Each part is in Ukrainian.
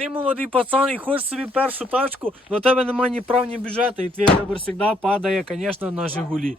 ти молодий пацан і хочеш собі першу тачку, але у тебе немає ні прав, ні бюджету, і твій вибір завжди падає, звісно, на Жигулі.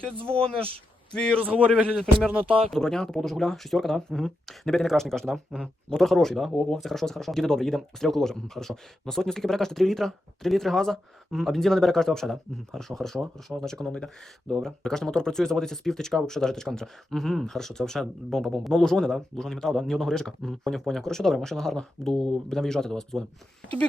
Ти дзвониш, твої розговори виглядять примерно так. Доброго дня, по поводу Жигуля, шестерка, да? Угу. Не не крашний, кажете, да? Угу. Мотор хороший, да? Ого, це хорошо, це хорошо. Їде добре, їдемо, стрілку ложимо, угу, хорошо. На сотню скільки бере, кажете, 3 літра? 3 літри газа? Угу. А бензина не бере, кажете, взагалі, да? Угу. Хорошо, хорошо, хорошо, значить економно йде. Добре. Ви кажете, мотор працює, заводиться з пів тичка, взагалі навіть тичка не треба. Угу, хорошо, це взагалі бомба, бомба. Ну, лужони, да? Лужони метал, да? Ні одного рижика. Угу. Поняв, поняв. Коротше, добре, машина гарна. Буду, будемо виїжджати до вас, подзвонимо. Тобі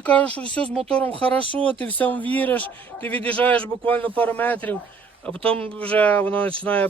кажуть, що все з мотором хорошо, ти всьому віриш, ти від'їжджаєш буквально пару метрів, а потім вже вона починає.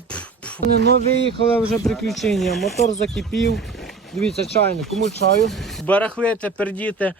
Ну, виїхали вже приключення. Мотор закипів. Дивіться, чайник, кому чаю? Барахлити, пердіти.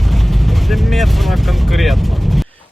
Деметрона конкретно.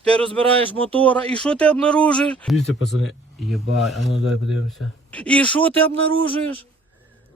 Ти розбираєш мотора, і що ти обнаружиш? Дивіться, пацани, єбай, а ну дай подивимося. І що ти обнаружуєш?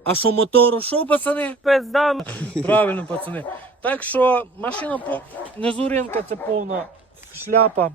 А що мотору? Що, пацани? Пиздам. Правильно, пацани. Так що машина по низу ринка це повна шляпа.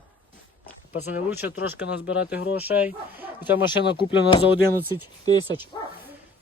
Пацани, лучше трошки назбирати грошей. Ця машина куплена за 11 тисяч.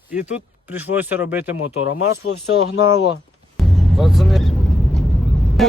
І тут прийшлося робити мотор. Масло все гнало. Пацани.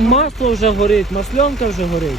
Масло вже горить, масленка вже горить.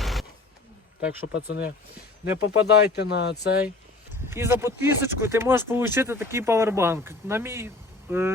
Так що, пацани, не попадайте на цей. І за підписочку ти можеш отримати такий павербанк на мій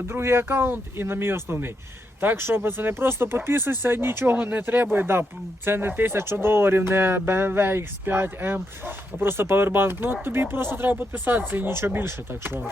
другий аккаунт і на мій основний. Так що, пацани, просто підписуйся, нічого не треба. Да, це не 1000 доларів, не BMW X5M, а просто павербанк. Ну тобі просто треба підписатися і нічого більше. Так що,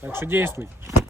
так що дійствуй.